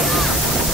Yeah!